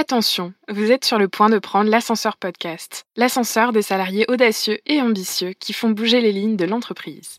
Attention, vous êtes sur le point de prendre l'ascenseur podcast, l'ascenseur des salariés audacieux et ambitieux qui font bouger les lignes de l'entreprise.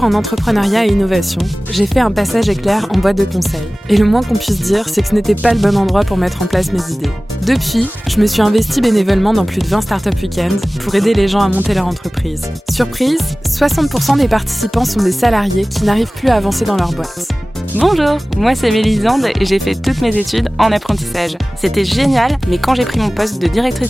en entrepreneuriat et innovation, j'ai fait un passage éclair en boîte de conseil. Et le moins qu'on puisse dire, c'est que ce n'était pas le bon endroit pour mettre en place mes idées. Depuis, je me suis investie bénévolement dans plus de 20 startup week-ends pour aider les gens à monter leur entreprise. Surprise, 60% des participants sont des salariés qui n'arrivent plus à avancer dans leur boîte. Bonjour, moi c'est Mélisande et j'ai fait toutes mes études en apprentissage. C'était génial, mais quand j'ai pris mon poste de directrice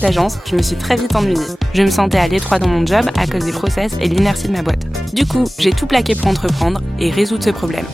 d'agence, je me suis très vite ennuyée. Je me sentais à l'étroit dans mon job à cause des process et l'inertie de ma boîte. Du coup, j'ai tout plaqué pour entreprendre et résoudre ce problème.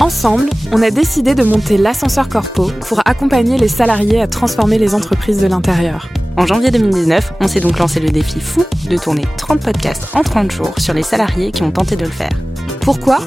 Ensemble, on a décidé de monter l'ascenseur Corpo pour accompagner les salariés à transformer les entreprises de l'intérieur. En janvier 2019, on s'est donc lancé le défi fou de tourner 30 podcasts en 30 jours sur les salariés qui ont tenté de le faire. Pourquoi?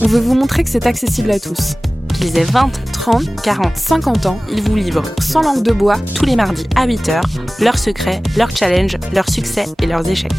On veut vous montrer que c'est accessible à tous. Qu'ils aient 20, 30, 40, 50 ans, ils vous livrent sans langue de bois tous les mardis à 8h leurs secrets, leurs challenges, leurs succès et leurs échecs.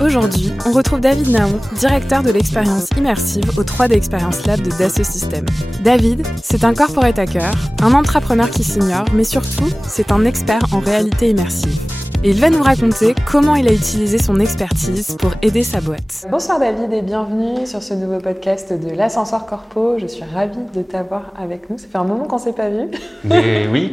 Aujourd'hui, on retrouve David Naon, directeur de l'expérience immersive au 3D Experience Lab de Dassault Systèmes. David, c'est un corporate hacker, un entrepreneur qui s'ignore, mais surtout, c'est un expert en réalité immersive. Et il va nous raconter comment il a utilisé son expertise pour aider sa boîte. Bonsoir David et bienvenue sur ce nouveau podcast de l'ascenseur corpo. Je suis ravie de t'avoir avec nous. Ça fait un moment qu'on s'est pas vu. Mais oui,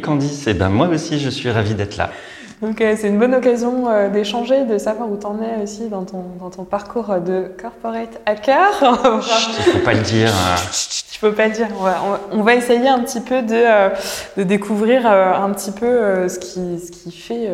Candice, et ben moi aussi je suis ravie d'être là. Donc c'est une bonne occasion euh, d'échanger, de savoir où tu en es aussi dans ton, dans ton parcours de corporate hacker. Il faut pas le dire. Je peux pas le dire. On va, on va, essayer un petit peu de, euh, de découvrir euh, un petit peu ce, qui, ce qui fait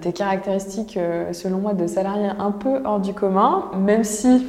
tes caractéristiques, selon moi, de salarié un peu hors du commun, même si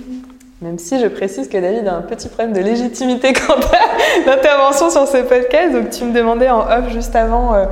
même si je précise que David a un petit problème de légitimité quant à l'intervention sur ce podcast. Donc tu me demandais en off juste avant, euh,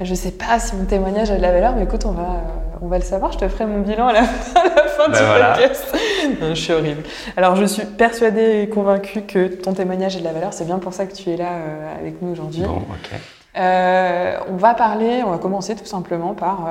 je sais pas si mon témoignage a de la valeur, mais écoute, on va, euh, on va le savoir. Je te ferai mon bilan à la, fin ben du voilà. podcast. Non, je suis horrible. Alors je suis persuadée et convaincue que ton témoignage a de la valeur. C'est bien pour ça que tu es là euh, avec nous aujourd'hui. Bon, ok. Euh, on va parler, on va commencer tout simplement par euh,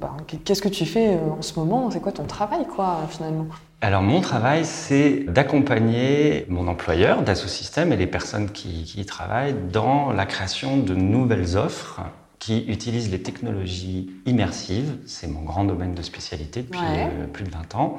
bah, qu'est-ce que tu fais en ce moment? C'est quoi ton travail, quoi, finalement? Alors, mon travail, c'est d'accompagner mon employeur, Systèmes, et les personnes qui, qui y travaillent dans la création de nouvelles offres qui utilisent les technologies immersives. C'est mon grand domaine de spécialité depuis Ouais. euh, plus de 20 ans.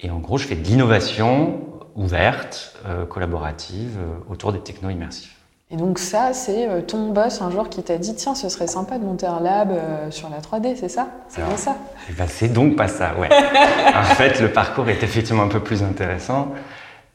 Et en gros, je fais de l'innovation ouverte, euh, collaborative, euh, autour des technos immersifs. Et donc ça, c'est euh, ton boss un jour qui t'a dit tiens, ce serait sympa de monter un lab euh, sur la 3D, c'est ça? C'est bien ça Eh ben, c'est donc pas ça, ouais. en fait, le parcours est effectivement un peu plus intéressant.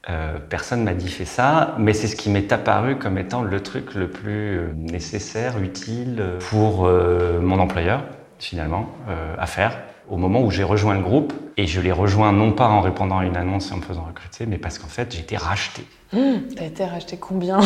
Euh, personne m'a dit fais ça, mais c'est ce qui m'est apparu comme étant le truc le plus euh, nécessaire, utile pour euh, mon employeur, finalement, euh, à faire. Au moment où j'ai rejoint le groupe, et je l'ai rejoint non pas en répondant à une annonce et en me faisant recruter, mais parce qu'en fait, j'ai été racheté. Hum, T'as été racheté combien?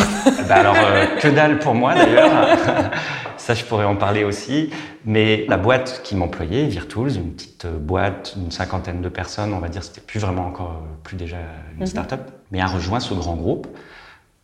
Bah alors, euh, que dalle pour moi d'ailleurs. Ça, je pourrais en parler aussi. Mais la boîte qui m'employait, Virtools, une petite euh, boîte, une cinquantaine de personnes, on va dire, c'était plus vraiment encore, plus déjà une Mhm. start-up, mais a rejoint ce grand groupe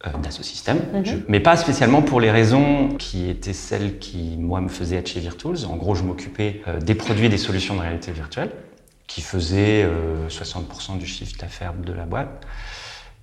euh, Dassault Systèmes. Mhm. Mais pas spécialement pour les raisons qui étaient celles qui, moi, me faisaient être chez Virtools. En gros, je m'occupais euh, des produits et des solutions de réalité virtuelle, qui faisaient euh, 60% du chiffre d'affaires de la boîte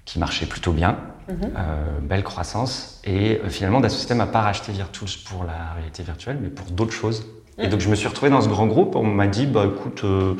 qui marchait plutôt bien, Mhm. euh, belle croissance. Et euh, finalement, Dassault Systèmes n'a pas racheté Virtools pour la réalité virtuelle, mais pour d'autres choses. Et donc, je me suis retrouvé dans ce grand groupe. On m'a dit, bah écoute, euh,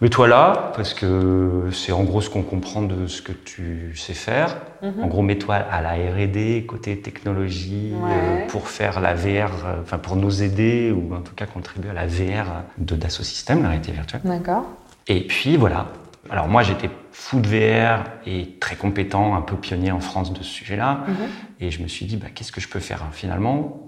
mets-toi là, parce que c'est en gros ce qu'on comprend de ce que tu sais faire. Mhm. En gros, mets-toi à la R&D, côté technologie, Ouais. euh, pour faire la VR, euh, enfin pour nous aider, ou en tout cas contribuer à la VR de Dassault Systèmes, la réalité virtuelle. D'accord. Et puis voilà. Alors moi j'étais fou de VR et très compétent, un peu pionnier en France de ce sujet-là. Mhm. Et je me suis dit, bah, qu'est-ce que je peux faire hein, finalement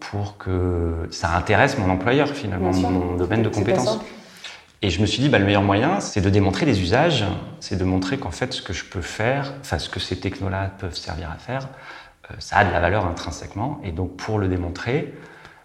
pour que ça intéresse mon employeur finalement, mon domaine de compétences. Et je me suis dit, bah, le meilleur moyen, c'est de démontrer les usages, c'est de montrer qu'en fait, ce que je peux faire, enfin, ce que ces technos-là peuvent servir à faire, euh, ça a de la valeur intrinsèquement. Et donc, pour le démontrer,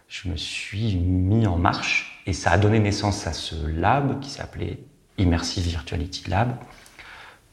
je me suis mis en marche et ça a donné naissance à ce lab qui s'appelait Immersive Virtuality Lab,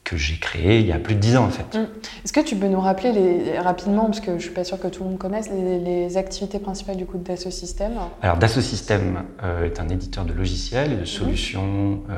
que j'ai créé il y a plus de dix ans en fait. Mm. Est-ce que tu peux nous rappeler les, rapidement, parce que je suis pas sûre que tout le monde connaisse, les, les activités principales du coup de Dassault Systèmes Alors Dassault Systèmes euh, est un éditeur de logiciels et de solutions. Euh,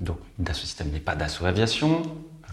donc Dassault Systèmes n'est pas Dassault Aviation.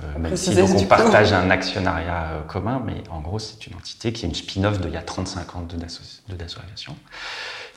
Euh, même si donc, on partage un actionnariat euh, commun, mais en gros c'est une entité qui est une spin-off d'il y a 35 ans de Dassault, de Dassault Aviation,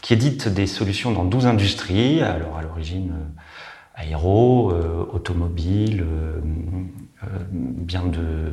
qui édite des solutions dans 12 industries. Alors à l'origine euh, aéro, euh, automobile, euh, euh, bien de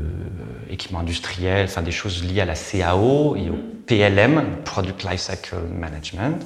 équipements industriels, enfin des choses liées à la CAO et au PLM, Product Lifecycle Management.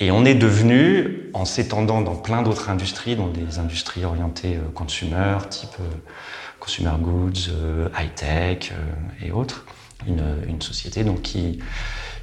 Et on est devenu, en s'étendant dans plein d'autres industries, dans des industries orientées consumer, type consumer goods, high-tech et autres, une, une, société donc qui,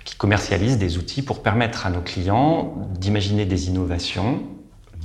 qui commercialise des outils pour permettre à nos clients d'imaginer des innovations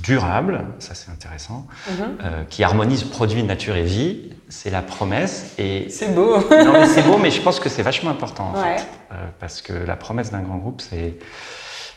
durable, ça c'est intéressant, mm -hmm. euh, qui harmonise produit, nature et vie. C'est la promesse. Et c'est beau. non mais c'est beau, mais je pense que c'est vachement important en ouais. fait, euh, parce que la promesse d'un grand groupe, c'est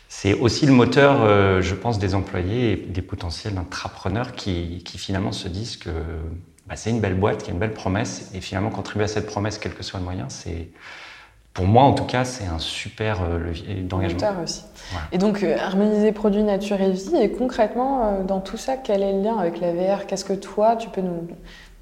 c'est aussi le moteur, euh, je pense, des employés et des potentiels entrepreneurs qui, qui finalement se disent que bah, c'est une belle boîte, qui a une belle promesse, et finalement contribuer à cette promesse, quel que soit le moyen, c'est pour moi, en tout cas, c'est un super euh, levier d'engagement. aussi. Et donc, euh, harmoniser produits, nature et vie. Et concrètement, euh, dans tout ça, quel est le lien avec la VR Qu'est-ce que toi, tu peux nous,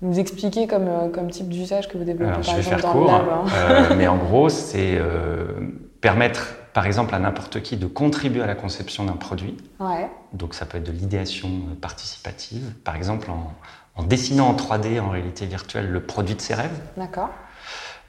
nous expliquer comme, comme type d'usage que vous développez Alors, par je vais exemple faire court, lab hein? euh, mais en gros, c'est permettre, par exemple, à n'importe qui de contribuer à la conception d'un produit. Ouais. Donc, ça peut être de l'idéation participative, par exemple en, en dessinant en 3D, en réalité virtuelle, le produit de ses rêves. D'accord.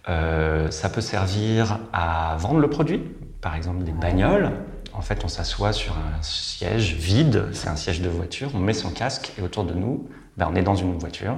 Euh, ça peut servir à vendre le produit, par exemple des bagnoles. En fait, on s'assoit sur un siège vide, c'est un siège de voiture, on met son casque et autour de nous, ben, on est dans une voiture.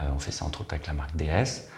Euh, on fait ça entre autres avec la marque DS.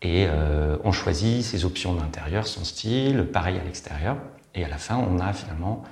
Et euh, on choisit ses options d'intérieur, son style, pareil à l'extérieur. Et à la fin, on a finalement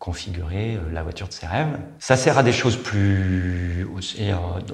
configuré la voiture de ses rêves. Ça sert à des choses plus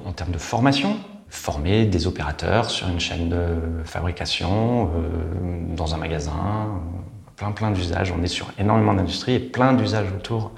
en termes de formation former des opérateurs sur une chaîne de fabrication, euh, dans un magasin, euh, plein plein d'usages. On est sur énormément d'industries et plein d'usages autour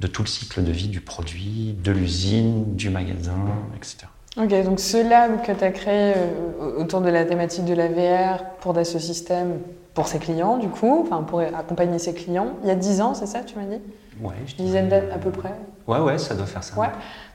de tout le cycle de vie du produit, de l'usine, du magasin, etc. Ok, donc ce lab que tu as créé euh, autour de la thématique de la VR pour Dassault Systèmes, pour ses clients du coup, enfin pour accompagner ses clients, il y a 10 ans, c'est ça tu m'as dit? Ouais, je Une dizaine d'années à peu près? Ouais, ouais, ça doit faire ça. Ouais.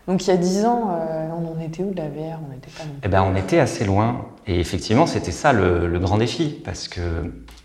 Donc il y a 10 ans, euh, on en était où de la VR? On n'était pas. Eh ben, on était assez loin. Et effectivement, c'était ça le, le, grand défi. Parce que,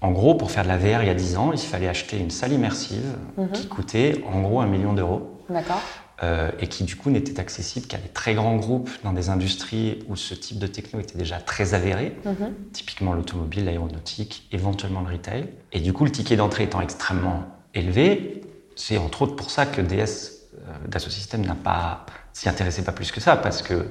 en gros, pour faire de la VR il y a 10 ans, il fallait acheter une salle immersive mm -hmm. qui coûtait en gros un million d'euros. D'accord. Euh, et qui du coup n'était accessible qu'à des très grands groupes dans des industries où ce type de techno était déjà très avéré, -hmm. typiquement l'automobile, l'aéronautique, éventuellement le retail. Et du coup, le ticket d'entrée étant extrêmement élevé, c'est entre autres pour ça que DS euh, Dassault Systèmes n'a pas s'y intéressait pas plus que ça parce que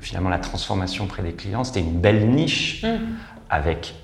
finalement la transformation près des clients c'était une belle niche mm. avec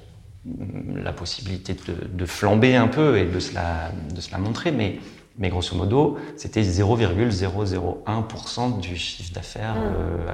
la possibilité de, de, flamber un peu et de se la, de se la montrer mais mais grosso modo, c'était 0,001% du chiffre d'affaires Mm. euh,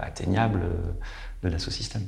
atteignable de Dassault Systèmes.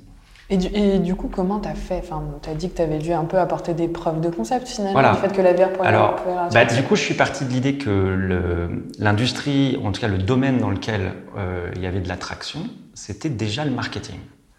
Et du, et du coup, comment tu as fait? Enfin, Tu as dit que tu avais dû un peu apporter des preuves de concept finalement, Voilà. le fait que la VR pourrait Alors, la- bah, du coup, je suis parti de l'idée que l'industrie, en tout cas le domaine dans lequel euh, il y avait de l'attraction, c'était déjà le marketing.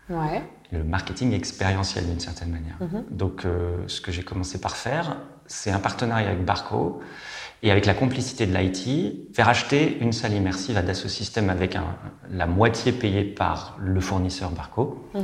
Ouais. Le marketing expérientiel d'une certaine manière. Mhm. Donc, euh, ce que j'ai commencé par faire, c'est un partenariat avec Barco et avec la complicité de l'IT, faire acheter une salle immersive à Dassault Systèmes avec un- la moitié payée par le fournisseur Barco Mhm.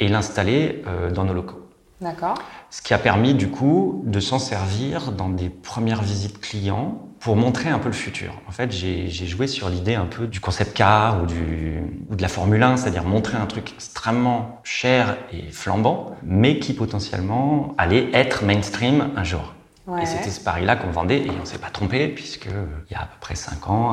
et l'installer euh, dans nos locaux. D'accord. Ce qui a permis du coup de s'en servir dans des premières visites clients pour montrer un peu le futur. En fait, j'ai j'ai joué sur l'idée un peu du concept car ou, du, ou de la Formule 1, c'est-à-dire montrer un truc extrêmement cher et flambant, mais qui potentiellement allait être mainstream un jour. Ouais. Et c'était ce pari-là qu'on vendait et on s'est pas trompé puisque euh, il y a à peu près 5 ans,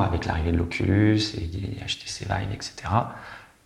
avec l'arrivée de l'Oculus et HTC Vive, etc.,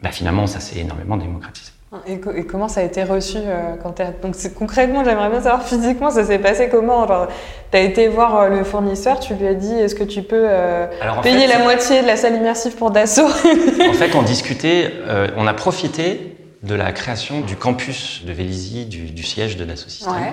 bah, finalement ça s'est énormément démocratisé. Et, co- et comment ça a été reçu euh, quand. Donc concrètement, j'aimerais bien savoir physiquement, ça s'est passé comment? Genre, t'as été voir euh, le fournisseur, tu lui as dit, est-ce que tu peux euh, Alors, payer fait, la moitié de la salle immersive pour Dassault? En fait, on discutait, euh, on a profité de la création du campus de Vélizy, du, du siège de Dassault Systèmes, Ouais.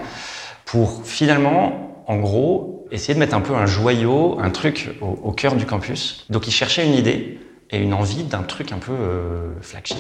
pour finalement, en gros, essayer de mettre un peu un joyau, un truc au, au cœur du campus. Donc, ils cherchaient une idée et une envie d'un truc un peu euh, flagship.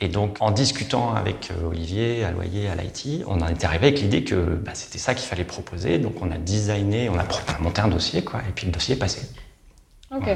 Et donc, en discutant avec euh, Olivier, à Loyer, à l'IT, on en était arrivé avec l'idée que bah, c'était ça qu'il fallait proposer. Donc, on a designé, on a, pro- on a monté un dossier, quoi, et puis le dossier est passé. Ok.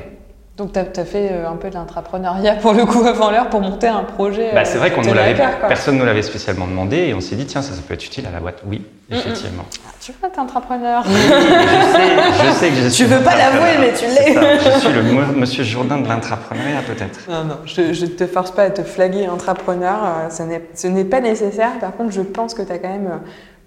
Donc t'as as fait euh, un peu de l'intrapreneuriat pour le coup avant l'heure pour monter un projet. Bah, euh, c'est vrai qu'on te nous l'avait, personne ne nous l'avait spécialement demandé et on s'est dit tiens ça, ça peut être utile à la boîte. Oui, effectivement. Tu vois, t'es entrepreneur. je sais, je sais que je suis. Tu veux pas l'avouer, mais tu l'es. Je suis le mo- Monsieur Jourdain de l'intrapreneuriat peut-être. Non, non, je ne te force pas à te flaguer entrepreneur, euh, ce n'est- ce n'est pas nécessaire. Par contre, je pense que tu as quand même euh,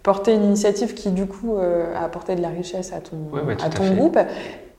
porté une initiative qui, du coup, euh, a apporté de la richesse à ton, tout à ton groupe.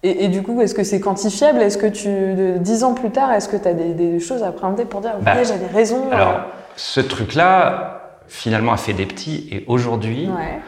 Et, et du coup, est-ce que c'est quantifiable? Est-ce que tu, dix ans plus tard, est-ce que tu as des, des choses à appréhender pour dire, Bah, ok, j'avais raison euh, Alors ce truc-là finalement a fait des petits et aujourd'hui. Ouais.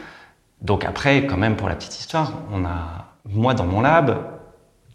Donc après quand même pour la petite histoire, on a moi dans mon lab.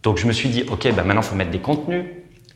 Donc je me suis dit ok bah maintenant faut mettre des contenus.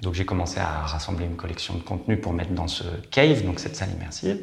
Donc j'ai commencé à rassembler une collection de contenus pour mettre dans ce cave, donc cette salle immersive.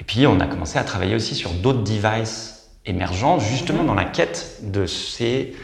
Et puis on a commencé à travailler aussi sur d'autres devices émergents, justement dans la quête de ces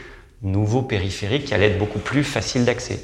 nouveaux périphériques qui allaient être beaucoup plus faciles d'accès.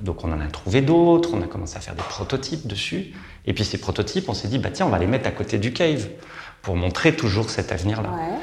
Donc on en a trouvé d'autres, on a commencé à faire des prototypes dessus. Et puis ces prototypes, on s'est dit, bah tiens, on va les mettre à côté du cave pour montrer toujours cet avenir-là. Ouais.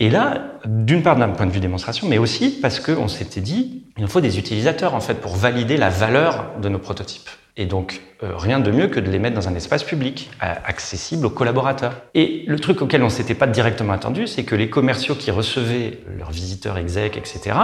Et là, d'une part d'un point de vue démonstration, mais aussi parce qu'on s'était dit, il nous faut des utilisateurs en fait pour valider la valeur de nos prototypes. Et donc, euh, rien de mieux que de les mettre dans un espace public, euh, accessible aux collaborateurs. Et le truc auquel on s'était pas directement attendu, c'est que les commerciaux qui recevaient leurs visiteurs exec, etc.,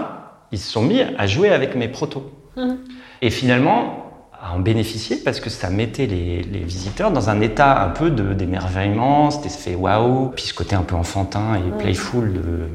ils se sont mis à jouer avec mes protos. Et finalement, à en bénéficier parce que ça mettait les, les visiteurs dans un état un peu de- d'émerveillement, c'était ce fait waouh, puis ce côté un peu enfantin et playful de,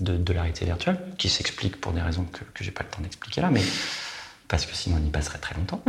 de, de la réalité virtuelle, qui s'explique pour des raisons que, que j'ai pas le temps d'expliquer là, mais parce que sinon on y passerait très longtemps.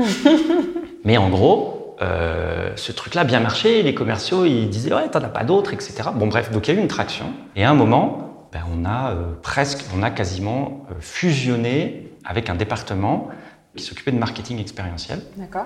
mais en gros, euh, ce truc-là a bien marché, les commerciaux ils disaient ouais, t'en as pas d'autres, etc. Bon bref, donc il y a eu une traction, et à un moment, ben, on a euh, presque, on a quasiment euh, fusionné avec un département qui s'occupait de marketing expérientiel. D'accord.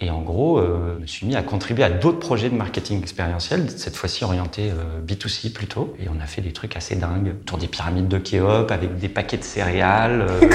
Et en gros, euh, je me suis mis à contribuer à d'autres projets de marketing expérientiel, cette fois-ci orientés euh, B2C plutôt. Et on a fait des trucs assez dingues, autour des pyramides de Kéop, avec des paquets de céréales. euh,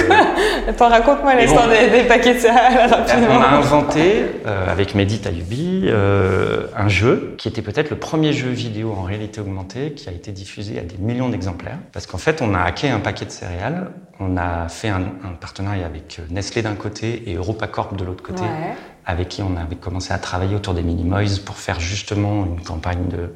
Attends, raconte-moi l'histoire bon. des, des paquets de céréales rapidement. on a inventé, euh, avec Mehdi Tayubi, euh, un jeu qui était peut-être le premier jeu vidéo en réalité augmentée qui a été diffusé à des millions d'exemplaires. Parce qu'en fait, on a hacké un paquet de céréales, on a fait un, un partenariat avec euh, Nestlé d'un côté et EuropaCorp de l'autre côté, Ouais. Avec qui on avait commencé à travailler autour des Minimoys pour faire justement une campagne de...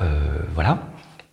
euh, voilà.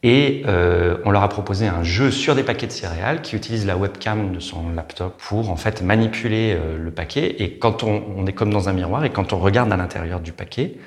Et euh, on leur a proposé un jeu sur des paquets de céréales qui utilise la webcam de son laptop pour en fait manipuler euh, le paquet. Et quand on, est comme dans un miroir et quand on regarde à l'intérieur du paquet,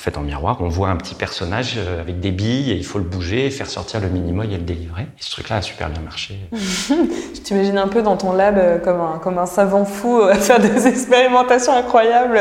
fait en miroir, on voit un petit personnage euh, avec des billes et il faut le bouger, faire sortir le Minimoy et le délivrer. Et ce truc-là a super bien marché. Je t'imagine un peu dans ton lab euh, comme un, comme un savant fou euh, à faire des expérimentations incroyables.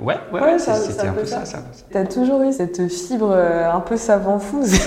Ouais, ouais, Ouais, c'était un peu ça. T'as toujours eu cette fibre euh, un peu savant fou, c'est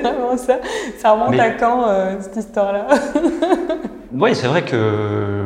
vraiment ça. Ça remonte Mais- à quand euh, cette histoire-là? Oui, c'est vrai que euh,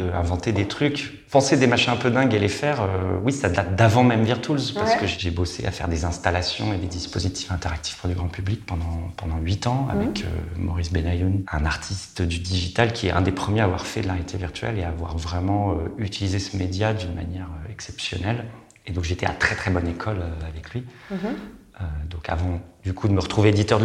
inventer des trucs, penser des machins un peu dingues et les faire, euh, oui, ça date d'avant même Virtools, parce Ouais. que j'ai bossé à faire des installations et des dispositifs interactifs pour du grand public pendant pendant huit ans avec euh, Maurice Benayoun, un artiste du digital qui est un des premiers à avoir fait de la réalité virtuelle et à avoir vraiment euh, utilisé ce média d'une manière euh, exceptionnelle. Et donc j'étais à très très bonne école euh, avec lui. Euh, donc avant, du coup, de me retrouver éditeur de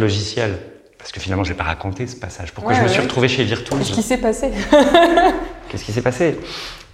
logiciels, parce que finalement, je vais pas raconter ce passage. Pourquoi Ouais, je me suis retrouvé chez Virtools Qu'est-ce qui s'est passé? Qu'est-ce qui s'est passé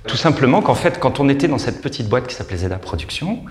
Tout simplement qu'en fait, quand on était dans cette petite boîte qui s'appelait Zeda Productions,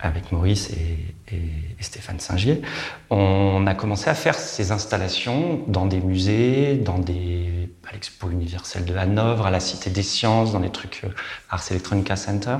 avec Maurice et, et- et Stéphane Singier, on a commencé à faire ces installations dans des musées, dans des, à l'Expo universelle de Hanovre, à la Cité des Sciences, dans des trucs euh, Ars Electronica Center.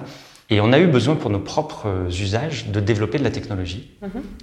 Et on a eu besoin pour nos propres usages de développer de la technologie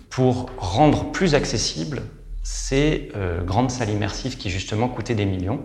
pour rendre plus accessibles ces euh, grandes salles immersives qui justement coûtaient des millions.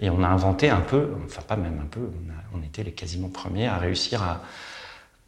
Et on a inventé un peu, enfin pas même un peu, on, a- on était les quasiment premiers à réussir à,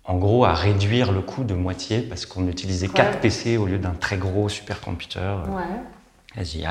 en gros à réduire le coût de moitié parce qu'on utilisait Ouais. 4 PC au lieu d'un très gros supercomputer euh, Ouais. SGI.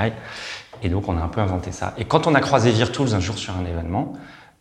Et donc on a un peu inventé ça. Et quand on a croisé Virtools un jour sur un événement,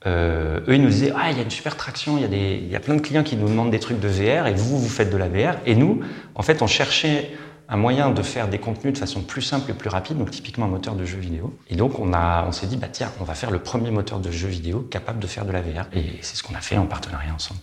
euh, eux ils nous disaient ah il y a une super traction, il y a des, il y a plein de clients qui nous demandent des trucs de VR et vous vous faites de la VR. Et nous en fait on cherchait un moyen de faire des contenus de façon plus simple et plus rapide, donc typiquement un moteur de jeu vidéo. Et donc on, a, on s'est dit, bah tiens, on va faire le premier moteur de jeu vidéo capable de faire de la VR. Et c'est ce qu'on a fait en partenariat ensemble.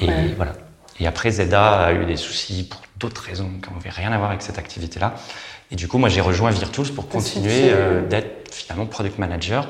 Et voilà. Et après, Zeda a eu des soucis pour d'autres raisons qui n'avaient rien à voir avec cette activité-là. Et du coup, moi, j'ai rejoint Virtools pour continuer tu- euh, d'être finalement product manager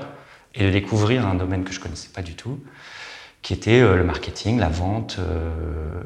et de découvrir un domaine que je connaissais pas du tout, qui était euh, le marketing, la vente. euh,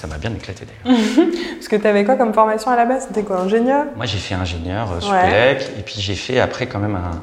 ça m'a bien éclaté d'ailleurs. Parce que tu avais quoi comme formation à la base? C'était quoi Ingénieur? Moi, j'ai fait ingénieur euh, Ouais. Supélec, et puis j'ai fait après quand même un,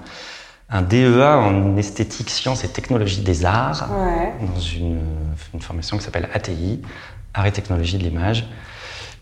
un DEA en esthétique, sciences et technologie des arts, Ouais. dans une, une formation qui s'appelle ATI, Art et technologie de l'image,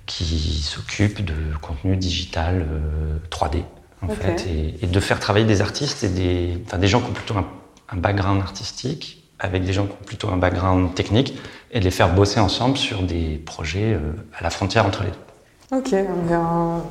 qui s'occupe de contenu digital euh, 3D, en Ok. fait, et, et de faire travailler des artistes et des, enfin, des gens qui ont plutôt un, un background artistique avec des gens qui ont plutôt un background technique, et de les faire bosser ensemble sur des projets euh, à la frontière entre les deux. Ok, donc un,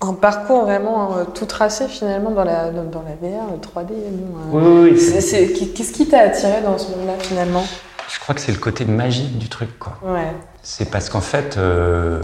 un parcours vraiment euh, tout tracé finalement dans la, dans, dans la VR, le 3D. bon, euh, Oui, oui, Qu'est-ce qui t'a attiré dans ce monde-là finalement? Je crois que c'est le côté magique du truc, quoi. Ouais. C'est parce qu'en fait, euh,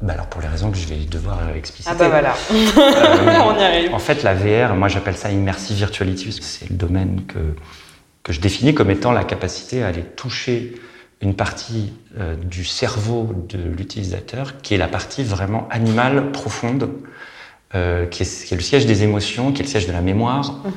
bah alors pour les raisons que je vais devoir expliciter. Ah bah voilà. Euh, On y arrive. En fait, la VR, moi j'appelle ça immersive virtuality, parce que c'est le domaine que, que je définis comme étant la capacité à aller toucher une partie euh, du cerveau de l'utilisateur, qui est la partie vraiment animale, profonde, euh, qui, est, qui est le siège des émotions, qui est le siège de la mémoire, Mhm.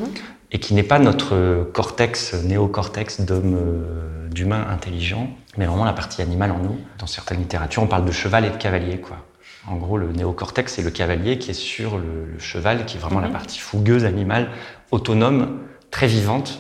et qui n'est pas notre cortex, néocortex d'homme, euh, d'humain intelligent, mais vraiment la partie animale en nous. Dans certaines littératures, on parle de cheval et de cavalier, quoi. En gros, le néocortex, c'est le cavalier qui est sur le, le cheval, qui est vraiment la Mhm. partie fougueuse, animale, autonome, très vivante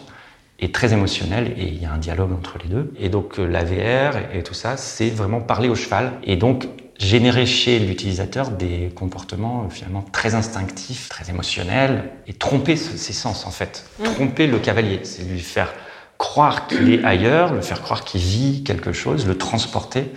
et très émotionnelle. Et il y a un dialogue entre les deux. Et donc, euh, la VR et, tout ça, c'est vraiment parler au cheval. Et donc, générer chez l'utilisateur des comportements euh, finalement très instinctifs, très émotionnels, et tromper ses sens en fait. Tromper le cavalier, c'est lui faire croire qu'il est ailleurs, le faire croire qu'il vit quelque chose, le transporter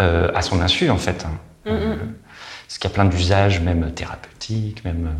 euh, à son insu en fait. hein. Euh, parce qu'il y a plein d'usages, même thérapeutiques, même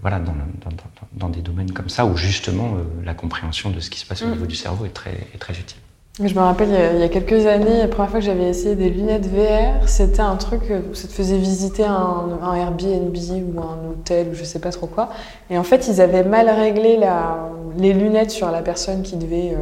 voilà, dans, dans- dans- des domaines comme ça où justement euh, la compréhension de ce qui se passe au Mm. niveau du cerveau est très, est très utile. Je me rappelle, il y, a, quelques années, la première fois que j'avais essayé des lunettes VR, c'était un truc euh, où ça te faisait visiter un, un Airbnb ou un hôtel ou je sais pas trop quoi. Et en fait, ils avaient mal réglé la, les lunettes sur la personne qui devait euh,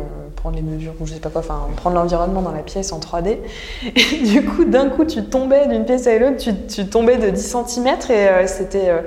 prendre les mesures ou je sais pas quoi, enfin prendre l'environnement dans la pièce en 3D. Et du coup, d'un coup, tu tombais d'une pièce à l'autre, tu, tu tombais de 10 cm et euh, c'était, euh,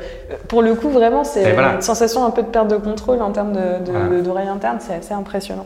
pour le coup, vraiment, c'est voilà. une sensation un peu de perte de contrôle en termes de, de- Voilà. d'oreille interne, c'est assez impressionnant.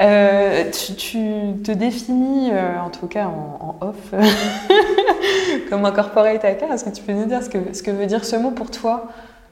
Euh, tu, tu te définis, en tout cas en, en off, comme un corporate hacker. Est-ce que tu peux nous dire ce que, ce que veut dire ce mot pour toi?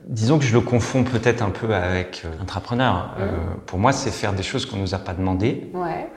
Disons que je le confonds peut-être un peu avec euh, entrepreneur. Euh, pour moi, c'est faire des choses qu'on nous a pas demandé, Ouais.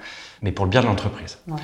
mais pour le bien de l'entreprise. Ouais.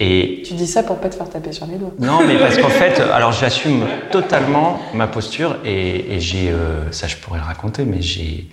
Et Tu dis ça pour pas te faire taper sur les doigts. non, mais parce qu'en fait, alors j'assume totalement ma posture et, et j'ai, euh, ça je pourrais le raconter, mais j'ai,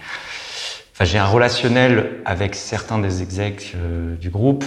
enfin j'ai un relationnel avec certains des execs euh, du groupe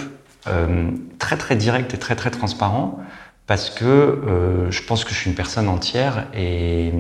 très très direct et très très transparent parce que euh, je pense que je suis une personne entière et,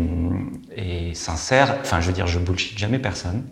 et sincère. Enfin, je veux dire, je bullshit jamais personne,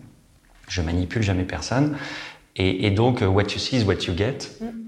je manipule jamais personne. Et, et donc, euh, what you see is what you get.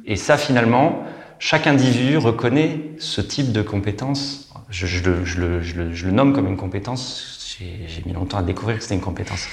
Et ça, finalement, chaque individu reconnaît ce type de compétence. Je, je le- je le- je le- je le nomme comme une compétence. J'ai j'ai mis longtemps à découvrir que c'était une compétence.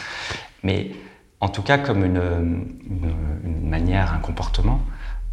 Mais en tout cas, comme une, une- une manière, un comportement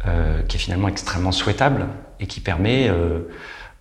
euh, qui est finalement extrêmement souhaitable et qui permet euh,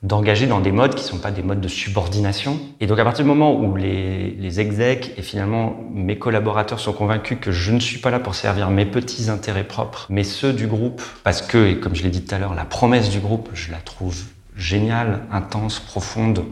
d'engager dans des modes qui ne sont pas des modes de subordination. Et donc à partir du moment où les, les execs et finalement mes collaborateurs sont convaincus que je ne suis pas là pour servir mes petits intérêts propres, mais ceux du groupe, parce que, et comme je l'ai dit tout à l'heure, la promesse du groupe, je la trouve géniale, intense, profonde.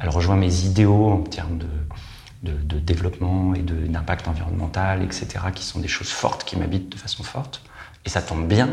Elle rejoint mes idéaux en termes de, de, de développement et d'impact environnemental, etc., qui sont des choses fortes, qui m'habitent de façon forte. Et ça tombe bien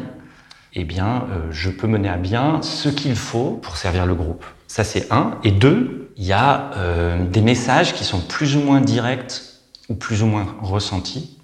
eh bien, euh, je peux mener à bien ce qu'il faut pour servir le groupe. Ça, c'est un. Et deux, il y a euh, des messages qui sont plus ou moins directs ou plus ou moins ressentis.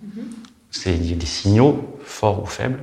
C'est des signaux, forts ou faibles,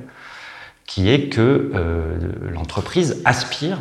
qui est que euh, l'entreprise aspire,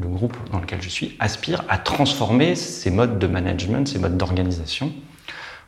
le groupe dans lequel je suis, aspire à transformer ses modes de management, ses modes d'organisation,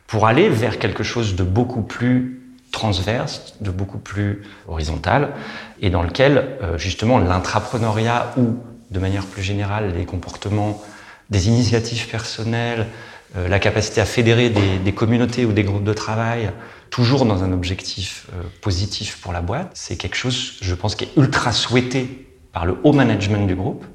pour aller vers quelque chose de beaucoup plus transverse, de beaucoup plus horizontal, et dans lequel euh, justement l'intrapreneuriat ou de manière plus générale les comportements, des initiatives personnelles, euh, la capacité à fédérer des, communautés ou des groupes de travail, toujours dans un objectif euh, positif pour la boîte, c'est quelque chose, je pense, qui est ultra souhaité par le haut management du groupe.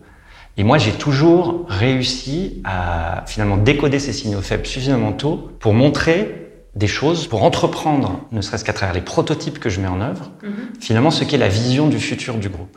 Et moi, j'ai toujours réussi à finalement décoder ces signaux faibles suffisamment tôt pour montrer des choses, pour entreprendre, ne serait-ce qu'à travers les prototypes que je mets en œuvre, mm -hmm. finalement ce qu'est la vision du futur du groupe.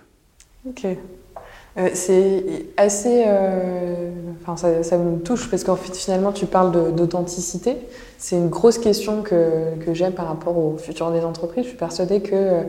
Ok. Euh, c'est assez. Euh, enfin, ça, ça, me touche parce qu'en fait, finalement, tu parles d'authenticité. C'est une grosse question que, que j'aime par rapport au futur des entreprises. Je suis persuadée que,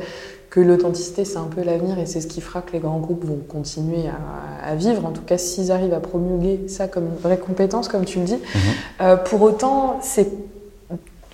que l'authenticité, c'est un peu l'avenir et c'est ce qui fera que les grands groupes vont continuer à, à vivre. En tout cas, s'ils arrivent à promulguer ça comme une vraie compétence, comme tu le dis. Mm -hmm. euh, pour autant, c'est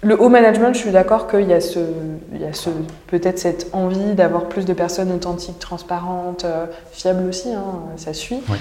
le haut management, je suis d'accord qu'il y a, ce, il y a ce, peut-être cette envie d'avoir plus de personnes authentiques, transparentes, euh, fiables aussi, hein, ça suit. Oui.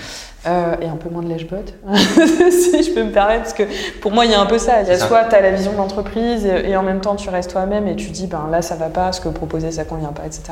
Euh, et un peu moins de lèche-bot, si je peux me permettre, parce que pour moi, il y a un peu ça. Il y a ça. soit tu as la vision de l'entreprise et, et, en même temps, tu restes toi-même et tu dis, ben là, ça va pas, ce que proposer, ça convient pas, etc.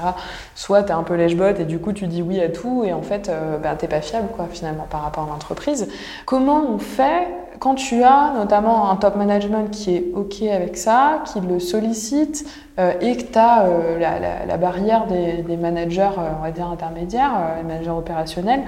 Soit tu es un peu lèche-bot et du coup, tu dis oui à tout et en fait, euh, ben, t'es pas fiable, quoi, finalement, par rapport à l'entreprise. Comment on fait quand tu as notamment un top management qui est OK avec ça, qui le sollicite euh, et que tu as euh, la, la, la, barrière des, des managers, euh, on va dire intermédiaires, les managers opérationnels,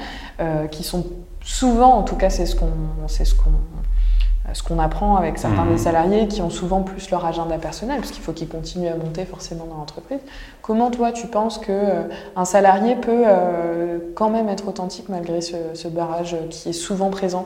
qui sont souvent, en tout cas c'est ce qu'on ce qu'on ce qu'on apprend avec certains mmh. des salariés qui ont souvent plus leur agenda personnel, parce qu'il faut qu'ils continuent à monter forcément dans l'entreprise. Comment toi tu penses que euh, un salarié peut euh, quand même être authentique malgré ce, ce barrage qui est souvent présent?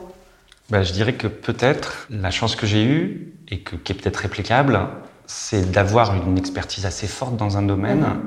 Bah, je dirais que peut-être la chance que j'ai eue et que, qui est peut-être réplicable, c'est d'avoir une expertise assez forte dans un domaine mmh.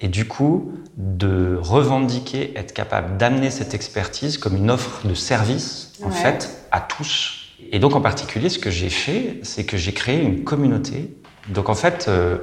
et du coup de revendiquer, être capable d'amener cette expertise comme une offre de service en fait à tous. Et donc en particulier, ce que j'ai fait, c'est que j'ai créé une communauté. Donc en fait, euh,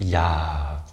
il y a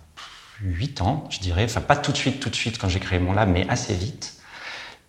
huit ans, je dirais, enfin pas tout de suite, tout de suite quand j'ai créé mon lab, mais assez vite,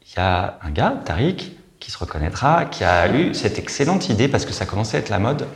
il y a un gars, Tariq, qui se reconnaîtra, qui a eu cette excellente idée, parce que ça commençait à être la mode,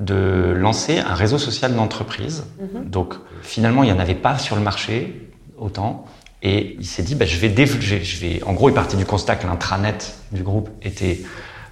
de lancer un réseau social d'entreprise. -hmm. Donc finalement, il n'y en avait pas sur le marché autant. Et il s'est dit, bah, je, vais je vais... En gros, il partait du constat que l'intranet du groupe était...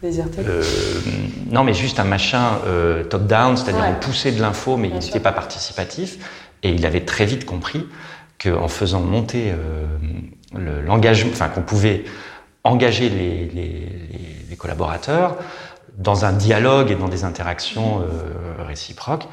Euh, non, mais juste un machin euh, top-down, c'est-à-dire ouais. on poussait de l'info, mais Bien il n'était pas participatif. Et il avait très vite compris qu'en faisant monter euh, l'engagement, le, enfin qu'on pouvait engager les, les, les, collaborateurs dans un dialogue et dans des interactions euh, réciproques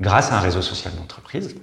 grâce à un réseau social d'entreprise.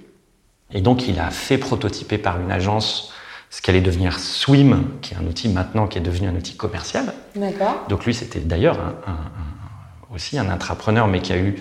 Et donc, il a fait prototyper par une agence ce qu'allait devenir Swim, qui est un outil maintenant qui est devenu un outil commercial. D'accord. Donc, lui, c'était d'ailleurs un, un, un, aussi un intrapreneur, mais qui a eu.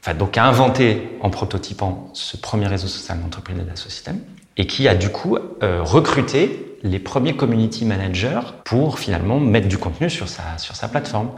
Enfin, donc, a inventé en prototypant ce premier réseau social d'entreprise de System et qui a du coup euh, recruté les premiers community managers pour finalement mettre du contenu sur sa, sur sa plateforme.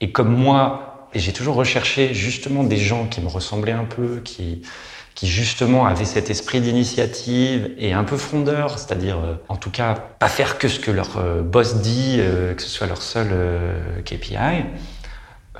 Et comme moi, j'ai toujours recherché justement des gens qui me ressemblaient un peu, qui, qui justement avaient cet esprit d'initiative et un peu frondeur, c'est-à-dire euh, en tout cas pas faire que ce que leur euh, boss dit, euh, que ce soit leur seul KPI.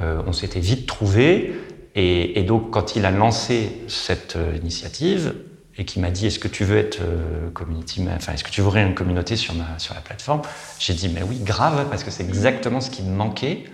on s'était vite trouvé et, donc quand il a lancé cette initiative, et qui m'a dit est-ce que tu veux être euh, community, enfin est-ce que tu ouvrir une communauté sur ma sur la plateforme? J'ai dit mais oui grave parce que c'est exactement ce qui me manquait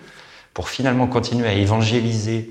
pour finalement continuer à évangéliser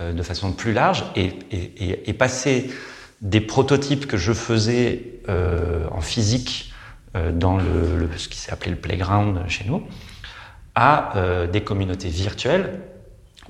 euh, de façon plus large et, passer des prototypes que je faisais euh, en physique dans le, ce qui s'est appelé le playground chez nous à des communautés virtuelles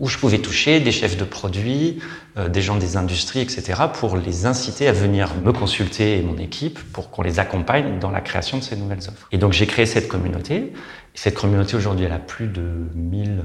où je pouvais toucher des chefs de produits, euh, des gens des industries, etc., pour les inciter à venir me consulter et mon équipe pour qu'on les accompagne dans la création de ces nouvelles offres. Et donc j'ai créé cette communauté. Et cette communauté aujourd'hui, elle a plus de 1000 euh,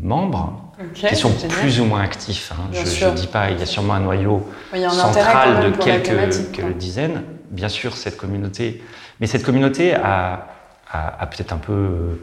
membres okay, qui sont plus ou moins actifs. Hein. Je ne dis pas, il y a sûrement un noyau central de quelques, quelques dizaines. Bien sûr, cette communauté, mais cette communauté a, a, a peut-être un peu euh,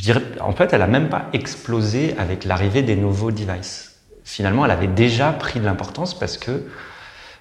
je dirais, en fait, elle n'a même pas explosé avec l'arrivée des nouveaux devices. Finalement, elle avait déjà pris de l'importance parce que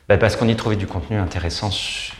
Bah, parce qu'on y trouvait du contenu intéressant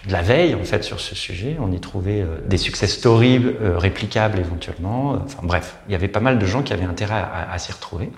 de la veille, en fait, sur ce sujet. On y trouvait euh, des success stories euh, réplicables éventuellement. Enfin bref, il y avait pas mal de gens qui avaient intérêt à, à- à s'y retrouver.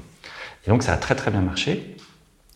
Et donc ça a très très bien marché.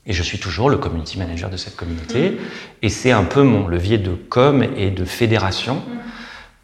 Et je suis toujours le community manager de cette communauté. Et c'est un peu mon levier de com et de fédération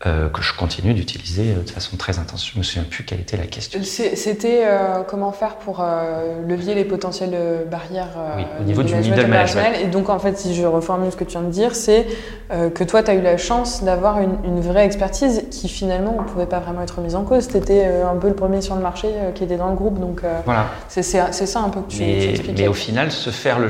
euh, que je continue d'utiliser euh, de façon très intense. Je me souviens plus quelle était la question. C'est- C'était euh, comment faire pour euh, levier les potentielles euh, barrières euh, Oui, au niveau du middle opérationnel. Et donc, en fait, si je reformule ce que tu viens de dire, c'est euh, que toi, tu as eu la chance d'avoir une, une vraie expertise qui, finalement, ne pouvait pas vraiment être mise en cause. Tu étais un peu le premier sur le marché euh, qui était dans le groupe. Donc, euh, Voilà. c'est ça un peu que tu, tu Mais, expliquais. mais au final, se faire le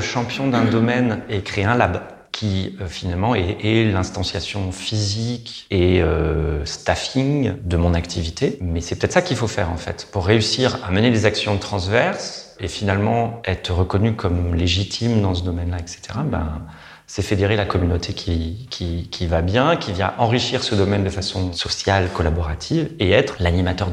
champion d'un domaine et créer un lab qui euh, finalement est, l'instanciation physique et euh, staffing de mon activité. Mais c'est peut-être ça qu'il faut faire en fait pour réussir à mener des actions transverses et finalement être reconnu comme légitime dans ce domaine-là, etc. Ben, c'est fédérer la communauté qui, qui, qui va bien, qui vient enrichir ce domaine de façon sociale, collaborative, et être l'animateur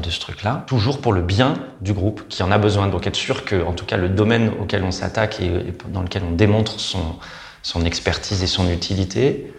de ce truc-là, toujours pour le bien du groupe qui en a besoin. Donc être sûr que, en tout cas, le domaine auquel on s'attaque et dans lequel on démontre son, son expertise et son utilité,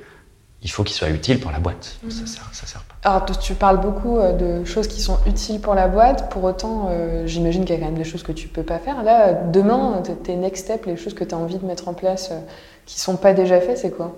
il faut qu'il soit utile pour la boîte. Ça sert, ça sert pas. Alors, tu- parles beaucoup euh, de choses qui sont utiles pour la boîte. Pour autant, euh, j'imagine qu'il y a quand même des choses que tu peux pas faire. Là, demain, tes next steps, les choses que tu as envie de mettre en place euh, qui sont pas déjà faites, c'est quoi?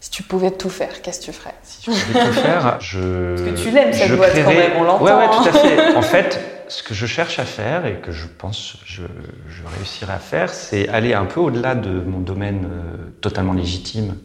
Si tu pouvais tout faire, qu'est-ce que tu ferais? Si je pouvais tout faire, je. Parce que tu l'aimes, cette boîte, quand même, on l'entend, Ouais, ouais, hein. tout à fait. En fait, ce que je cherche à faire et que je pense je, je réussirai à faire, c'est aller un peu au-delà de mon domaine euh, totalement légitime,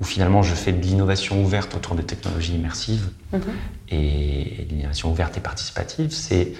où finalement je fais de l'innovation ouverte autour des technologies immersives Mhm. et de l'innovation ouverte et participative. C'est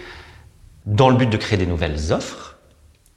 dans le but de créer des nouvelles offres,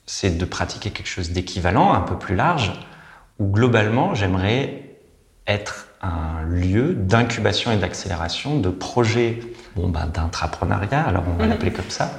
c'est de pratiquer quelque chose d'équivalent, un peu plus large, où globalement j'aimerais être un lieu d'incubation et d'accélération de projets bon, ben, d'intrapreneuriat, alors on va Mhm. l'appeler comme ça,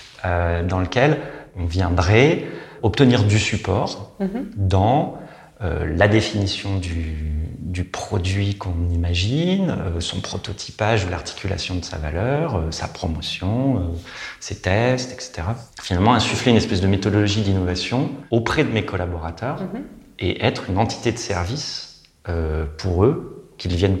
euh, dans lequel on viendrait obtenir du support Mhm. dans euh, la définition du, du produit qu'on imagine, euh, son prototypage ou l'articulation de sa valeur, euh, sa promotion, ses tests, etc. Finalement, insuffler une espèce de méthodologie d'innovation auprès de mes collaborateurs Mhm. et être une entité de service euh, pour eux, qu'ils viennent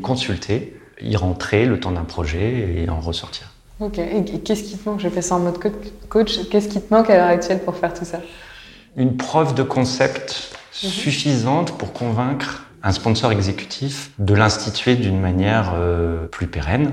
consulter, y rentrer le temps d'un projet et en ressortir. Ok. Et qu'est-ce qui te manque? Je fais ça en mode co- coach. Qu'est-ce qui te manque à l'heure actuelle pour faire tout ça? Une preuve de concept Mhm. suffisante pour convaincre un sponsor exécutif de l'instituer d'une manière euh, plus pérenne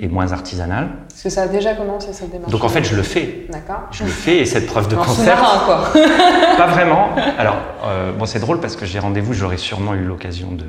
et moins artisanale. Parce que ça a déjà commencé cette démarche. Donc en fait, je le fais. D'accord. Je le fais et cette preuve de En concept. sous-marin, quoi. Pas vraiment. Alors, euh, bon, c'est drôle parce que j'ai rendez-vous, j'aurai sûrement eu l'occasion de.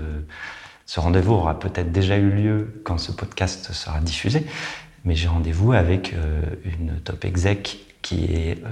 Ce rendez-vous aura peut-être déjà eu lieu quand ce podcast sera diffusé, mais j'ai rendez-vous avec euh, une top exec qui est euh,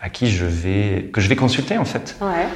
à qui je vais que je vais consulter en fait. Ouais.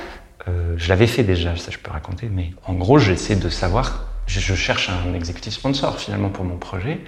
Je l'avais fait déjà, ça je peux raconter, mais en gros, j'essaie de savoir. Je, je cherche un executive sponsor finalement pour mon projet,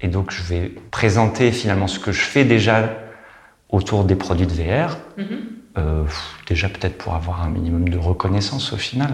et donc je vais présenter finalement ce que je fais déjà autour des produits de VR. Euh, pff, déjà peut-être pour avoir un minimum de reconnaissance au final.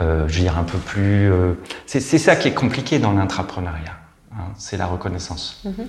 Euh, je veux dire un peu plus. euh, c'est ça qui est compliqué dans l'intrapreneuriat. hein, c'est la reconnaissance. Mhm.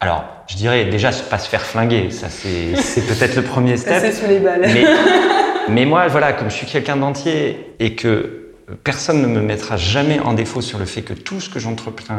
Alors, je dirais déjà pas se faire flinguer. Ça c'est c'est peut-être le premier step. C'est sous les balles. Mais, mais moi, voilà, comme je suis quelqu'un d'entier et que personne ne me mettra jamais en défaut sur le fait que tout ce que j'entreprends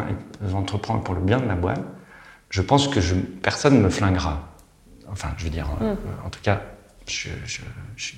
est pour le bien de la boîte, je pense que je, personne ne me flinguera. Enfin, je veux dire, euh, en tout cas, je, je, je-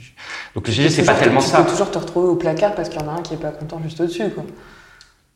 donc le sujet, c'est pas tellement tu ça. peux toujours te retrouver au placard parce qu'il y en a un qui est pas content juste au-dessus, quoi.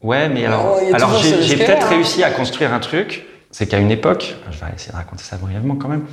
Ouais, mais alors, Oh, alors toujours j'ai peut-être hein. réussi à construire un truc. C'est qu'à une époque, je vais essayer de raconter ça brièvement quand même,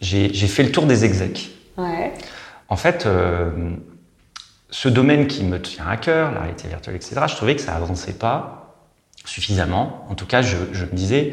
j'ai j'ai fait le tour des execs. Ouais. En fait, euh, ce domaine qui me tient à cœur, la réalité virtuelle, etc., je trouvais que ça avançait pas suffisamment. En tout cas, je, me disais,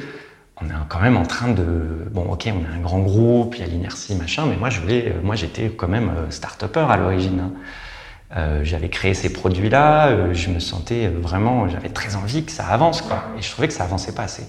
on est quand même en train de... Bon, ok, on est un grand groupe, il y a l'inertie, machin, mais moi, je voulais, euh, moi j'étais quand même euh, start-upper à l'origine. hein. Euh, j'avais créé ces produits-là, je me sentais vraiment, j'avais très envie que ça avance, quoi. Et je trouvais que ça avançait pas assez.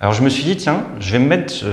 Alors je me suis dit, tiens, je vais me mettre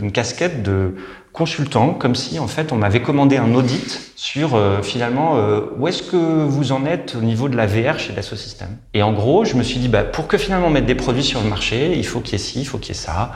une casquette de consultant, comme si en fait on m'avait commandé un audit sur euh, finalement euh, où est-ce que vous en êtes au niveau de la VR chez Dassault Systèmes. Et en gros, je me suis dit, bah, pour que finalement mettre des produits sur le marché, il faut qu'il y ait ci, il faut qu'il y ait ça.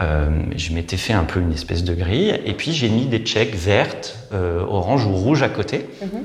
Euh, je m'étais fait un peu une espèce de grille, et puis j'ai mis des checks vertes, orange ou rouge à côté. Mhm.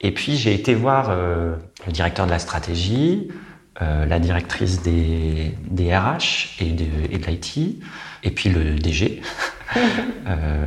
Et puis j'ai été voir le directeur de la stratégie, euh, la directrice des, des RH et de, et de l'IT, et puis le DG,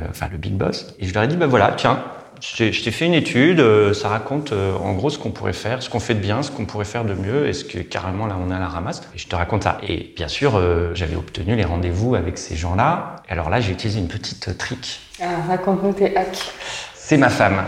enfin le big boss. Et je leur ai dit, ben voilà, tiens, je t'ai- fait une étude, euh, ça raconte euh, en gros ce qu'on pourrait faire, ce qu'on fait de bien, ce qu'on pourrait faire de mieux, est-ce que carrément là on à la ramasse Et je te raconte ça. Et bien sûr, euh, j'avais obtenu les rendez-vous avec ces gens-là. Et alors là, j'ai utilisé une petite trick. Ah, raconte-nous tes hacks. C'est ma femme.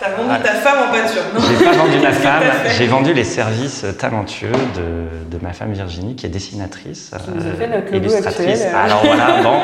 T'as vendu ta femme en peinture, J'ai pas vendu ma femme, j'ai vendu les services talentueux de, de ma femme Virginie, qui est dessinatrice, euh, nous a fait notre illustratrice. actuel. Alors voilà, bon,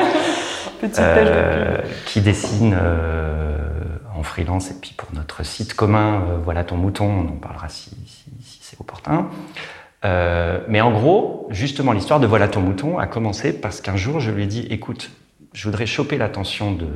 euh, qui dessine euh, en freelance et puis pour notre site commun, euh, voilà ton mouton, on en parlera si, si- si c'est opportun. Euh, mais en gros, justement, l'histoire de Voilà ton mouton a commencé parce qu'un jour, je lui ai dit, écoute, je voudrais choper l'attention de,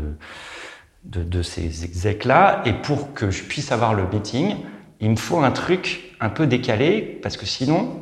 de, de ces execs-là, et pour que je puisse avoir le meeting, il me faut un truc un peu décalé, parce que sinon,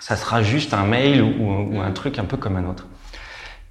ça sera juste un mail ou, un truc un peu comme un autre.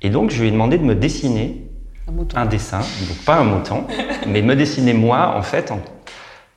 Et donc, je lui ai demandé de me dessiner Un dessin, donc pas un mouton, mais me dessiner moi, en fait. en-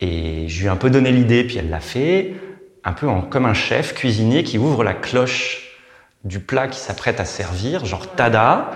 Et je lui ai un peu donné l'idée, puis elle l'a fait, un peu en- comme un chef cuisinier qui ouvre la cloche du plat qui s'apprête à servir, genre tada,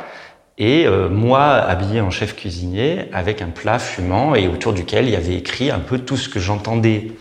et euh, moi habillé en chef cuisinier avec un plat fumant et autour duquel il y avait écrit un peu tout ce que j'entendais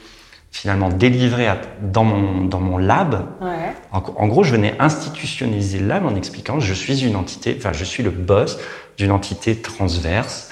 finalement délivrer à- dans mon, dans mon lab Ouais. en, en gros, je venais institutionnaliser le lab en expliquant je suis une entité, enfin je suis le boss d'une entité transverse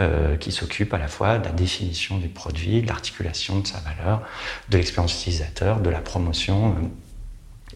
euh, qui s'occupe à la fois de la définition du produit, de l'articulation de sa valeur, de l'expérience utilisateur, de la promotion euh,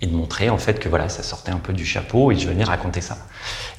et de montrer en fait que voilà ça sortait un peu du chapeau et je venais raconter ça.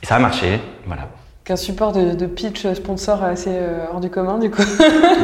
Et ça a marché, voilà. Qu'un support de, de pitch sponsor assez euh, hors du commun, du coup.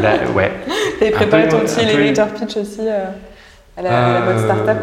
Bah, ouais. T'avais préparé peu- ton petit peu- elevator pitch aussi euh, à, la, à la bonne Euh, startup?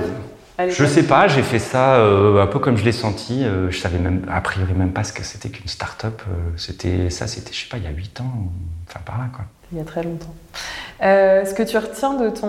Je sais pas, j'ai fait ça euh, un peu comme je l'ai senti. euh, je savais même, a priori même pas ce que c'était qu'une start-up. euh, c'était ça, c'était, je sais pas, il y a 8 ans, enfin par là quoi. Il y a très longtemps. Euh, ce que tu retiens de, ton,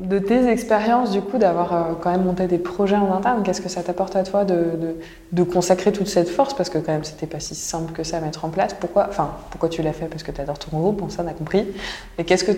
de tes expériences, du coup, d'avoir euh, quand même monté des projets en interne, qu'est-ce que ça t'apporte à toi de, de, de consacrer toute cette force? Parce que quand même, c'était pas si simple que ça à mettre en place. Pourquoi, enfin, pourquoi tu l'as fait? Parce que tu adores ton groupe, bon, ça, on a compris. Et qu'est-ce, que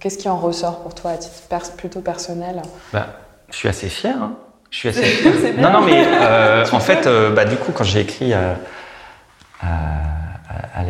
qu'est-ce qui en ressort pour toi à titre pers- plutôt personnel? Bah, je suis assez fier. hein. Je suis assez fier. Non, non, mais euh, en fait, bah, du coup, quand j'ai écrit à, à- à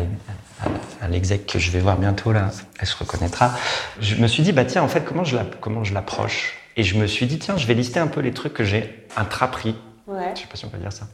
l'exec que je vais voir bientôt, là, elle se reconnaîtra, je me suis dit, bah tiens, en fait, comment je la- comment je l'approche? Et je me suis dit, tiens, je vais lister un peu les trucs que j'ai intrapris. Ouais, Je sais pas si on peut dire ça.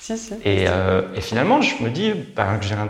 si, si. Et, euh, et finalement, je me dis bah, que j'ai un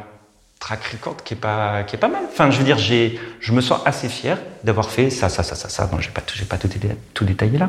track record qui est pas, qui est pas mal. Enfin, je veux dire, j'ai, je me sens assez fier d'avoir fait ça, ça, ça, ça, ça. Bon, j'ai pas, tout- j'ai pas tout, tout détaillé là.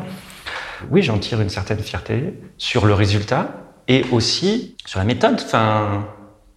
Oui, j'en tire une certaine fierté sur le résultat et aussi sur la méthode. Enfin,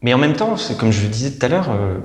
mais en même temps, c'est comme je le disais tout à l'heure, euh,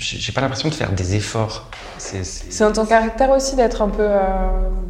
j'ai pas l'impression de faire des efforts. C'est, dans ton caractère aussi d'être un peu euh,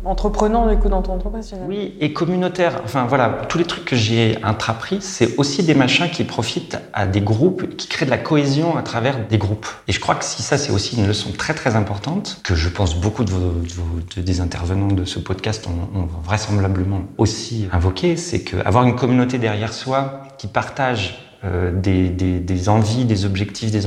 entreprenant, du coup, dans ton entreprise, finalement. Oui, et communautaire. Enfin voilà, tous les trucs que j'ai intrapris, c'est aussi des machins qui profitent à des groupes, qui créent de la cohésion à travers des groupes. Et je crois que si ça, c'est aussi une leçon très très importante, que je pense beaucoup de, vos, de vos- de- des intervenants de ce podcast ont, ont vraisemblablement aussi invoqué, c'est qu'avoir une communauté derrière soi qui partage euh, des, des- des envies, des objectifs, des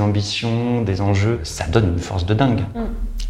ambitions, des enjeux, ça donne une force de dingue.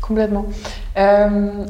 Complètement. Euh,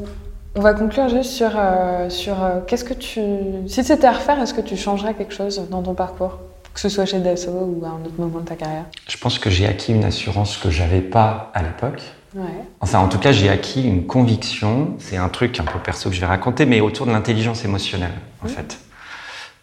on va conclure juste sur, euh, sur qu'est-ce que tu. Si c'était à refaire, est-ce que tu changerais quelque chose dans ton parcours? Que ce soit chez Dassault ou à un autre moment de ta carrière? Je pense que j'ai acquis une assurance que j'avais pas à l'époque. Ouais. Enfin, en tout cas, j'ai acquis une conviction. C'est un truc un peu perso que je vais raconter, mais autour de l'intelligence émotionnelle, en fait.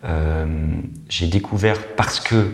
Euh, j'ai découvert parce que,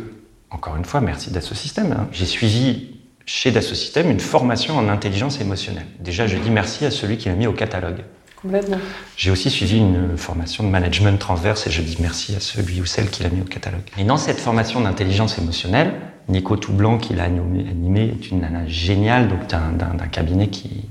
encore une fois, merci Dassault Systèmes, hein, j'ai suivi chez Dassault Systèmes une formation en intelligence émotionnelle. Déjà, je dis merci à celui qui l'a mis au catalogue. Complètement. J'ai aussi suivi une formation de management transverse et je dis merci à celui ou celle qui l'a mis au catalogue. Et dans cette formation d'intelligence émotionnelle, Nico Toublanc, qui l'a animé, animé, est une nana géniale, donc d'un cabinet qui...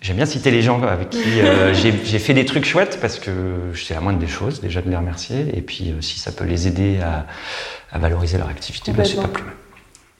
J'aime bien citer les gens avec qui euh, j'ai, fait des trucs chouettes parce que c'est la moindre des choses, déjà de les remercier. Et puis euh, si ça peut les aider à, à valoriser leur activité, ben, c'est pas plus mal.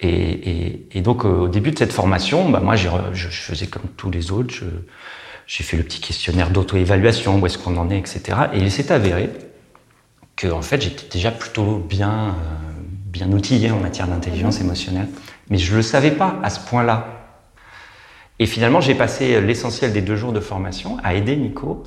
Et, et- et donc, euh, au début de cette formation, bah, moi, je, je faisais comme tous les autres. J'ai fait le petit questionnaire d'auto-évaluation, où est-ce qu'on en est, etc. Et il s'est avéré que, en fait, j'étais déjà plutôt bien, euh, bien outillé en matière d'intelligence émotionnelle. Mais je ne le savais pas à ce point-là. Et finalement, j'ai passé l'essentiel des deux jours de formation à aider Nico,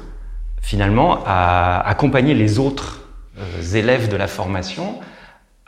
finalement, à accompagner les autres euh, élèves de la formation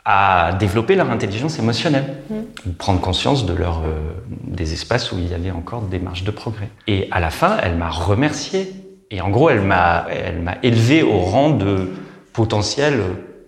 à développer leur intelligence émotionnelle, Mmh. prendre conscience de leur, euh, des espaces où il y avait encore des marges de progrès. Et à la fin, elle m'a remercié. Et en gros, elle m'a, elle m'a élevé au rang de potentiel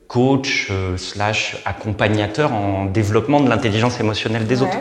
coach euh, slash accompagnateur en développement de l'intelligence émotionnelle des Ouais. autres.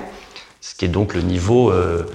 Ce qui est donc le niveau euh,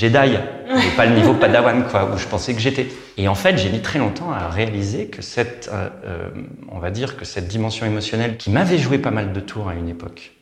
Jedi, et pas le niveau Padawan, quoi, où je pensais que j'étais. Et en fait, j'ai mis très longtemps à réaliser que cette, euh, euh, on va dire que cette dimension émotionnelle qui m'avait joué pas mal de tours à une époque.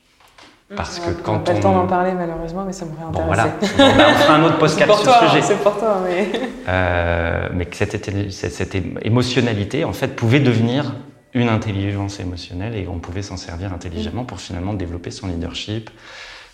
Parce que On n'a quand pas on... le temps d'en parler malheureusement, mais ça m'aurait Bon intéressé. voilà, Bon, ben, on fera un autre podcast sur ce hein, sujet. c'est pour toi, mais. Euh, mais que cette, cette- émotionnalité, en fait, pouvait devenir une intelligence émotionnelle et on pouvait s'en servir intelligemment pour finalement développer son leadership,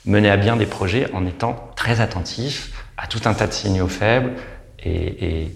mener à bien des projets en étant très attentif à tout un tas de signaux faibles et, et,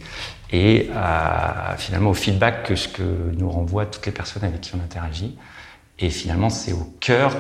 et finalement au feedback que ce que nous renvoient toutes les personnes avec qui on interagit. Et finalement, c'est au cœur,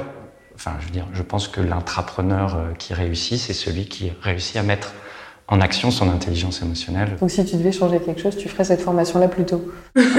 enfin, je veux dire, je pense que l'intrapreneur euh, qui réussit, c'est celui qui réussit à mettre en action son intelligence émotionnelle. Donc si tu devais changer quelque chose, tu ferais cette formation-là plus tôt.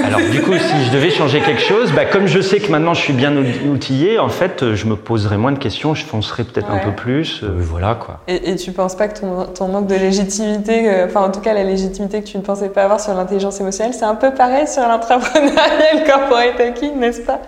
Alors du coup, si je devais changer quelque chose, bah, comme je sais que maintenant je suis bien outillé, en fait, euh, je me poserais moins de questions, je foncerais peut-être un peu plus. euh, voilà quoi. Et, et tu penses pas que ton, ton manque de légitimité, euh, enfin en tout cas la légitimité que tu ne pensais pas avoir sur l'intelligence émotionnelle, c'est un peu pareil sur l'entrepreneuriat et le corporate hacking, n'est-ce pas?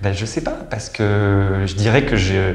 Ben, je sais pas, parce que je dirais que je,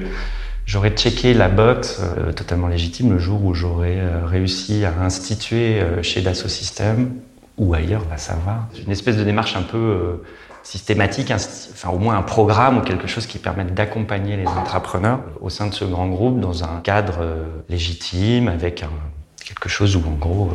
j'aurais checké la box euh, totalement légitime le jour où j'aurais euh, réussi à instituer euh, chez Dassault Systèmes ou ailleurs, va savoir, une espèce de démarche un peu systématique, enfin au moins un programme ou quelque chose qui permette d'accompagner les entrepreneurs au sein de ce grand groupe dans un cadre légitime avec quelque chose où en gros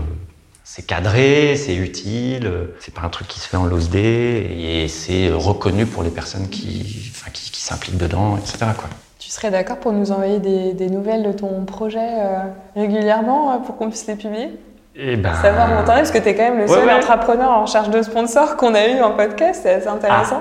c'est cadré, c'est utile, c'est pas un truc qui se fait en loose et c'est reconnu pour les personnes qui, qui, qui s'impliquent dedans, etc. Quoi. Tu serais d'accord pour nous envoyer des, des nouvelles de ton projet euh, régulièrement euh, pour qu'on puisse les publier? Et ben, Savoir où on en est, parce que tu es quand même le seul ouais. entrepreneur en charge de sponsors qu'on a eu en podcast, c'est assez intéressant.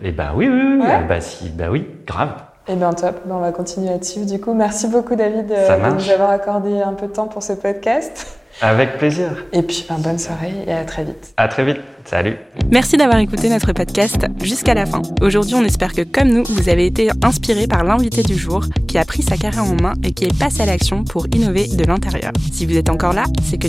et ben oui, oui, oui, Ouais. bah si, bah oui, grave. Eh bien top, Ben, on va continuer là-dessus. Du coup, merci beaucoup David euh, de nous avoir accordé un peu de temps pour ce podcast. Avec plaisir. Et puis ben, bonne soirée et à très vite. À très vite. Salut. Merci d'avoir écouté notre podcast jusqu'à la fin. Aujourd'hui, on espère que comme nous, vous avez été inspirés par l'invité du jour qui a pris sa carrière en main et qui est passé à l'action pour innover de l'intérieur. Si vous êtes encore là, c'est que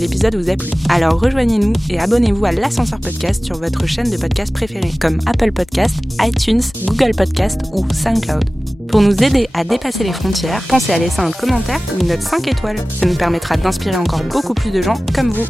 l'épisode vous a plu. Alors rejoignez-nous et abonnez-vous à l'ascenseur podcast sur votre chaîne de podcast préférée comme Apple Podcast, iTunes, Google Podcast ou SoundCloud. Pour nous aider à dépasser les frontières, pensez à laisser un commentaire ou une note 5 étoiles. Ça nous permettra d'inspirer encore beaucoup plus de gens comme vous.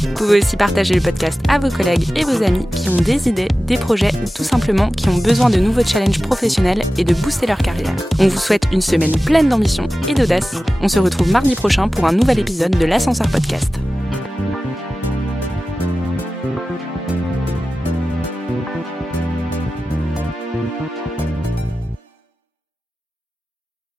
Vous pouvez aussi partager le podcast à vos collègues et vos amis qui ont des idées, des projets ou tout simplement qui ont besoin de nouveaux challenges professionnels et de booster leur carrière. On vous souhaite une semaine pleine d'ambition et d'audace. On se retrouve mardi prochain pour un nouvel épisode de l'Ascenseur Podcast.